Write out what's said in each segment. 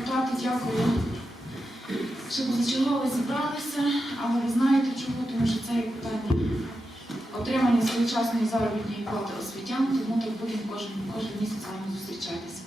депутати, дякую, що позачергово зібралися, але ви знаєте чого, тому що це є питання отримання своєчасної заробітної плати освітян, тому так будемо кожен, кожен місяць з вами зустрічатися.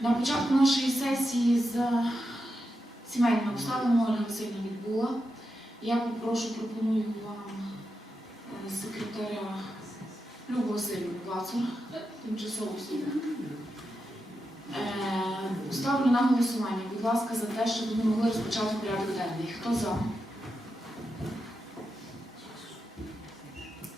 На початку нашої сесії з сімейними обставинами Ольга Васильівна відбула. Я попрошу, пропоную вам е, секретаря Любу Васильівну Плацур, тимчасово слухаю. Е, Ставлю на голосування, будь ласка, за те, щоб ми могли розпочати порядок денний. Хто за?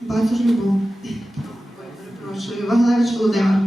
Бацур Любов. Перепрошую. Ваглевич Володимир.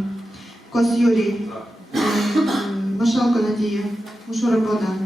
Кос Юрій. Е, Машалко Надія. Мушура Богдан.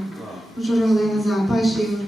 Мушура Олена За. Пайш Ігор.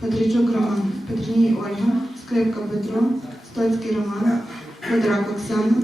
Петричук Роман. Петриній Ольга. Скрипка Петро. Стоцький Роман. Федрак Оксана.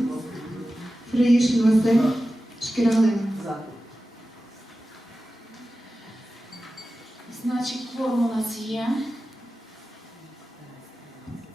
Фриїшин Василь. Шкіра Галина. Значить, кворум у нас є.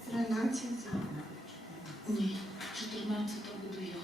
13. Ні, 14 буду я.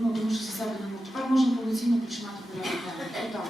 Ну, тому що за себе не. Тепер можемо повноцінно починати порядок.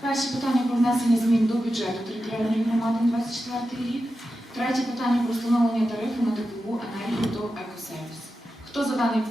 Перше питання про внесення змін до бюджету територіальної громади на 24 рік. Третє питання про встановлення тарифу на теплову енергію до екосервіс. Хто за даний?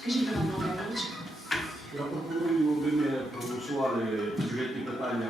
Скажіть, Іван Володимирович. Я пропоную, ви ми проголосували бюджетні питання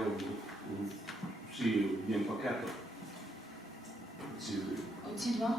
всі одним пакетом. Ці Оці два?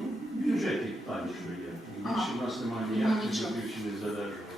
ну, бюджетні питання, що є. Більше в нас немає Нема ніяких більше не задержувати.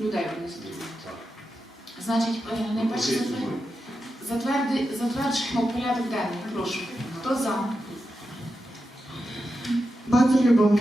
Людей внести. Так. Значить, е, найперше Позицію затверди, затверджуємо порядок денний. Прошу. Хто за? Бацур Любов.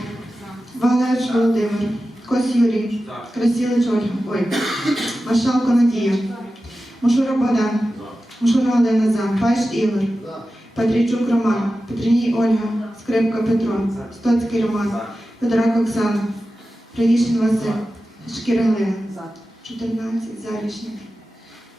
Ваглевич Володимир. Кос Юрій. Красілич Ольга. Ой. Машалко Надія. Мушура Богдан. Мушура Олена За. Пайш Ігор. Петрійчук Роман. Петриній Ольга. Скрипка Петро. Стоцький Роман. Федорак Оксана. Фраїшин Василь. Шкіра Галина. 14 за.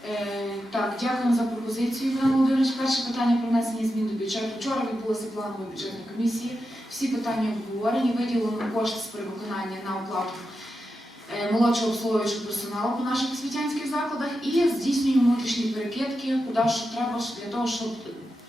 Е, так, дякуємо за пропозицію, Іван Володимирович. Перше питання про внесення змін до бюджету. Вчора відбулася планова бюджетна комісія. Всі питання обговорені, виділено кошти з перевиконання на оплату е, молодшого обслуговуючого персоналу по наших освітянських закладах і здійснюємо внутрішні перекидки, куди що треба для того, щоб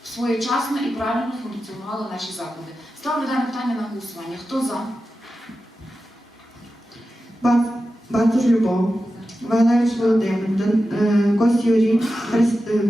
своєчасно і правильно функціонували наші заклади. Ставлю дане питання на голосування. Хто за? Бацур Любов. Ваглевич Володимир. Е, Юрій. Крас- е,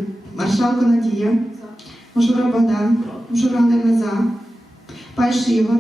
Надія. Мушура Богдан. Мушура Олена За. Пайш Ігор.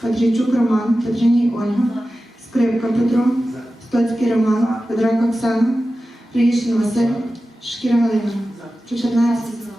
Петрійчук Роман. Петриній Ольга. Скрипка Петро. Стоцький Роман. Федрак Оксана. Фраїшин Василь. Шкіра Галина. 14 за.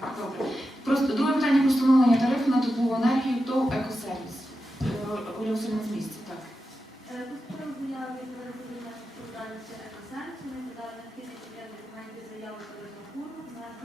Так, добре. Просто друге питання про встановлення тарифу на теплову енергію до екосервіс. Е, Оля Васильівна з місця, так.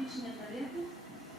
На збільшення тарифу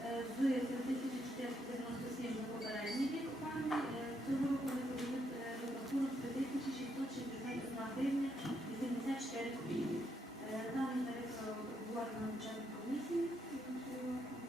е, з 3497 за попередній рік. Е, Цього року вони подають е, розрахунок 3661 гривня 84 копійки. Е, Даний тариф обговорено на бюджетній комісії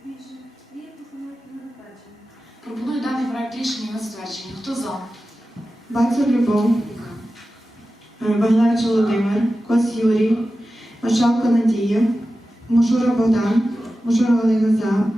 більше і пропонують на затвердження. Пропоную даний проект рішення на затвердження. Хто за? Бацур Любов. Е, Володимир. Кос Юрій. Маршалко Надія. Мушура Богдан. Мушура Олена За.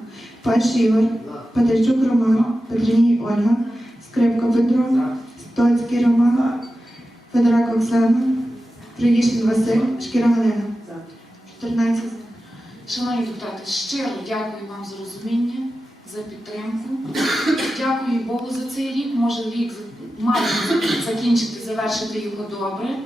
Пайш Ігор. Петричук Роман. Петриній Ольга. Скрипка Петро. Стоцький Роман. Федорак Оксана. Фраїшин Василь. Шкіра Галина. 14. Шановні депутати, щиро дякую вам за розуміння, за підтримку. Дякую Богу за цей рік. Може рік маємо закінчити, завершити його добре.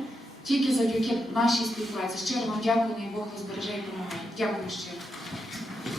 Тільки завдяки нашій співпраці. Щиро вам дякую, і Бог вас береже і допомагає. Дякую щиро.